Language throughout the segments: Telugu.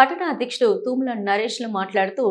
పట్టణ అధ్యక్షుడు తూముల నరేష్లు మాట్లాడుతూ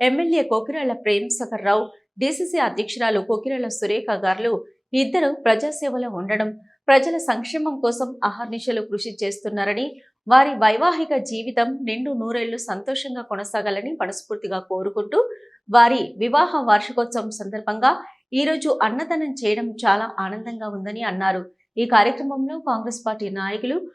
ఎమ్మెల్యే కొకిరాళ్ళ ప్రేమ్సకర్ రావు డిసిసి అధ్యక్షురాలు కొకిరాళ్ళ సురేఖ గారులు ఇద్దరు ప్రజాసేవలో ఉండడం ప్రజల సంక్షేమం కోసం అహర్నిశలు కృషి చేస్తున్నారని వారి వైవాహిక జీవితం నిండు నూరేళ్ళు సంతోషంగా కొనసాగాలని మనస్ఫూర్తిగా కోరుకుంటూ వారి వివాహ వార్షికోత్సవం సందర్భంగా ఈ రోజు అన్నదానం చేయడం చాలా ఆనందంగా ఉందని అన్నారు. ఈ కార్యక్రమంలో కాంగ్రెస్ పార్టీ నాయకులు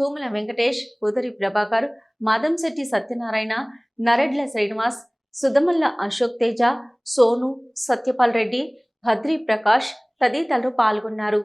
తూముల వెంకటేష్ ఉదరి ప్రభాకర్ మాదంశెట్టి సత్యనారాయణ నరెడ్ల శ్రీనివాస్ సుధమల్ల అశోక్ తేజ సోను సత్యపాల్ రెడ్డి భద్రి ప్రకాష్ తదితరులు పాల్గొన్నారు.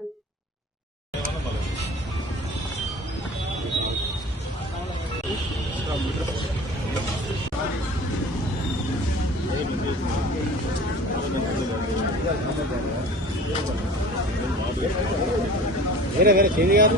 వేరే వేరే చేయాలి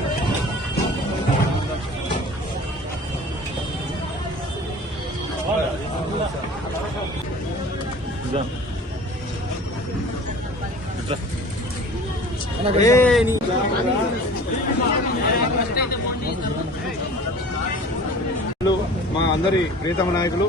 మా అందరి ప్రీతమ నాయకులు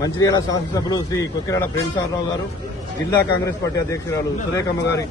మంచిర్యాల శాసనసభ్యులు శ్రీ కొక్కిరాల ప్రేమసారరావు గారు జిల్లా కాంగ్రెస్ పార్టీ అధ్యక్షురాలు సురేఖమ్మ గారి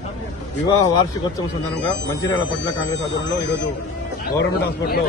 వివాహ వార్షికోత్సవం సందర్భంగా మంచిర్యాల పట్ల కాంగ్రెస్ ఆధ్వర్యంలో ఈరోజు గవర్నమెంట్ హాస్పిటల్లో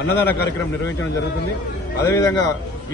అన్నదాన కార్యక్రమం నిర్వహించడం జరుగుతుంది. అదేవిధంగా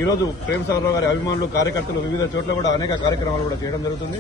ఈరోజు ప్రేమసారరావు గారి అభిమానులు కార్యకర్తలు వివిధ చోట్ల కూడా అనేక కార్యక్రమాలు కూడా చేయడం జరుగుతుంది.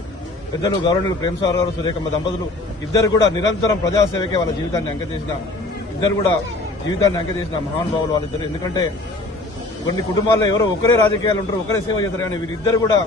పెద్దలు గవర్నర్ ప్రేమసారరావు గారు సురేఖమ్మ దంపతులు ఇద్దరు కూడా నిరంతరం ప్రజాసేవకే వాళ్ళ జీవితాన్ని అంకచేసిన ఇద్దరు కూడా జీవితాన్ని అంకచేసిన మహానుభావులు వాళ్ళిద్దరు. ఎందుకంటే కొన్ని కుటుంబాల్లో ఎవరో ఒకరే రాజకీయాలు ఉంటారు ఒకరే సేవ చేస్తారు కానీ వీరిద్దరు కూడా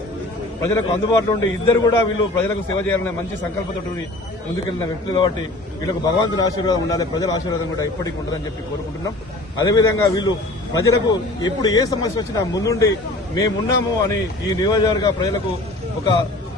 ప్రజలకు అందుబాటులో ఉండి ఇద్దరు కూడా వీళ్ళు ప్రజలకు సేవ చేయాలనే మంచి సంకల్పంతో ముందుకెళ్ళిన వ్యక్తులు కాబట్టి వీళ్ళకు భగవంతుని ఆశీర్వాదం ఉండాలి ప్రజల ఆశీర్వాదం కూడా ఇప్పటికీ ఉంటుందని చెప్పి కోరుకుంటున్నాం. అదేవిధంగా వీళ్ళు ప్రజలకు ఎప్పుడు ఏ సమస్య వచ్చినా ముందుండి మేమున్నాము అని ఈ నియోజకవర్గ ప్రజలకు ఒక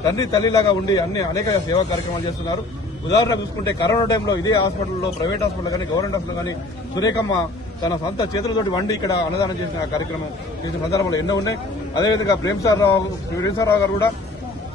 తండ్రి తల్లిలాగా ఉండి అన్ని అనేక సేవా కార్యక్రమాలు చేస్తున్నారు. ఉదాహరణ చూసుకుంటే కరోనా టైంలో ఇదే హాస్పిటల్లో ప్రైవేట్ హాస్పిటల్ కానీ గవర్నమెంట్ హాస్పిటల్ కానీ సురేఖమ్మ తన సొంత చేతులతోటి వండి ఇక్కడ అన్నదానం చేసిన కార్యక్రమం చేసిన సందర్భాలు ఎన్నో ఉన్నాయి. అదేవిధంగా ప్రేమసారావు ప్రేమసారావు గారు కూడా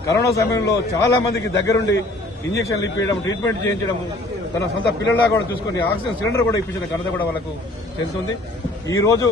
కరోనా సమయంలో చాలా మందికి దగ్గరుండి ఇంజక్షన్లు ఇప్పించడం ట్రీట్మెంట్ చేయించడం తన సొంత పిల్లల్లా కూడా చూసుకుని ఆక్సిజన్ సిలిండర్ కూడా ఇప్పించిన ఘనత కూడా వాళ్ళకు చెందుతుంది ఈ రోజు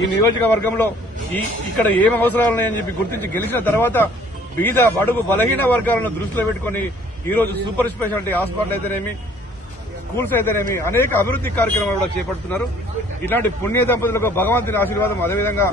ఈ నియోజకవర్గంలో ఈ ఇక్కడ ఏం అవసరాలు ఉన్నాయని చెప్పి గుర్తించి గెలిచిన తర్వాత బీద బడుగు బలహీన వర్గాలను దృష్టిలో పెట్టుకుని ఈ రోజు సూపర్ స్పెషాలిటీ హాస్పిటల్ అయితేనేమి స్కూల్స్ అయితేనేమి అనేక అభివృద్ది కార్యక్రమాలు కూడా చేపడుతున్నారు. ఇలాంటి పుణ్య దంపతులకు భగవంతుని ఆశీర్వాదం అదేవిధంగా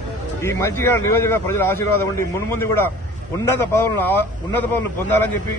ఈ మంచిగా నియోజక ప్రజల ఆశీర్వాదం ఉండి మున్ముందు కూడా ఉన్నత పదవులను ఉన్నత పదవులను పొందాలని చెప్పి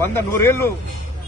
వంద నూరేళ్ళు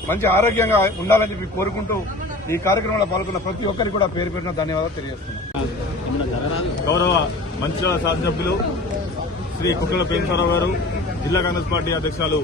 మంచి ఆరోగ్యంగా ఉండాలని చెప్పి కోరుకుంటూ ఈ కార్యక్రమంలో పాల్గొన్న ప్రతి ఒక్కరికి కూడా పేరు పేరున ధన్యవాదాలు తెలియజేస్తున్నాను గౌరవ మంచిర్యాల శాసనసభ్యులు శ్రీ కుక్కల ప్రేమసారావు గారు జిల్లా కాంగ్రెస్ పార్టీ అధ్యక్షులు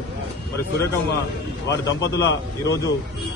మరి సురేఖమ్మ వారి దంపతుల ఈరోజు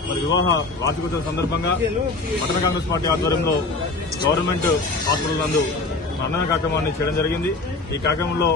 మరి వివాహ వార్షికోత్సవం సందర్భంగా పట్టణ కాంగ్రెస్ పార్టీ ఆధ్వర్యంలో గవర్నమెంట్ హాస్పిటల్ నందు అన్నదాన కార్యక్రమాన్ని చేయడం జరిగింది. ఈ కార్యక్రమంలో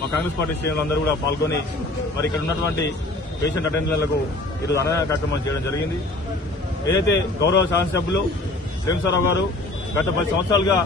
మా కాంగ్రెస్ పార్టీ శ్రేణులందరూ కూడా పాల్గొని మరి ఇక్కడ ఉన్నటువంటి పేషెంట్ అటెండర్లకు ఈరోజు అన్నదాన కార్యక్రమం చేయడం జరిగింది. ఏదైతే గౌరవ శాసనసభ్యులు ప్రేమసారావు గారు గత పది సంవత్సరాలుగా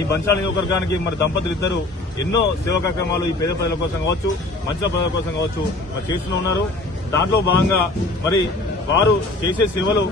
ఈ బంచాల నియోజకవర్గానికి మరి దంపతులు ఇద్దరు ఎన్నో సేవా కార్యక్రమాలు ఈ పేద ప్రజల కోసం కావచ్చు మంచి ప్రజల కోసం కావచ్చు మరి చేస్తూనే ఉన్నారు. దాంట్లో భాగంగా మరి వారు చేసే సేవలు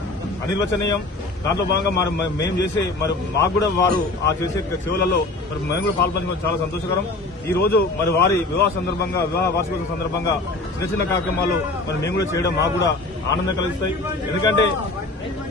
అనిర్వచనీయం. దాంట్లో భాగంగా మరి మేము చేసే మరి మాకు కూడా వారు ఆ చేసే సేవలలో మరి మేము కూడా పాల్పంచుకోవడం చాలా సంతోషకరం. ఈ రోజు మరి వారి వివాహ సందర్భంగా వివాహ వార్షికోత్సవం సందర్భంగా చిన్న చిన్న కార్యక్రమాలు మరి మేము కూడా చేయడం మాకు కూడా ఆనందం కలిగిస్తాయి. ఎందుకంటే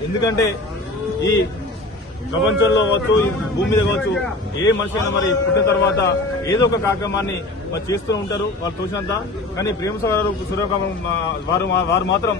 ఎందుకంటే ఈ ప్రపంచంలో కావచ్చు భూమి మీద కావచ్చు ఏ మనిషి అయినా మరి పుట్టిన తర్వాత ఏదో ఒక కార్యక్రమాన్ని మరి చేస్తూ ఉంటారు వాళ్ళు చూసినంత. కానీ ప్రేమ గారు వారు వారు మాత్రం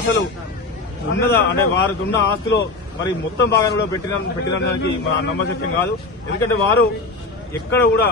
అసలు ఉన్నదా? అంటే వారికి ఉన్న ఆస్తిలో మరి మొత్తం భాగాన్ని కూడా పెట్టిన పెట్టినడానికి మన నమ్మశక్యం కాదు. ఎందుకంటే వారు ఎక్కడ కూడా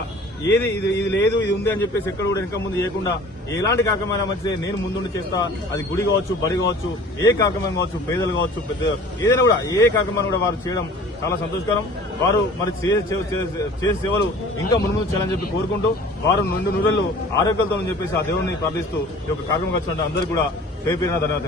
ఏది ఇది ఇది లేదు ఇది ఉంది అని చెప్పేసి ఎక్కడ కూడా వెనక ముందు చేయకుండా ఎలాంటి కార్యక్రమం మంచిదే నేను ముందుండి చేస్తా. అది గుడి కావచ్చు బడి కావచ్చు ఏ కార్యక్రమం కావచ్చు పేదలు కావచ్చు పెద్ద ఏదైనా కూడా ఏ కార్యక్రమాన్ని కూడా వారు చేయడం చాలా సంతోషకరం. వారు మరి చేసే సేవలు ఇంకా ముందు చేయాలని చెప్పి కోరుకుంటూ వారు రెండు నూరెళ్ళు ఆరోగ్యాలతో చెప్పేసి ఆ దేవుడిని ప్రార్థిస్తూ ఈ యొక్క కార్యక్రమం వచ్చిన అందరికీ కూడా పేరు పేరున ధన్యవాదాలు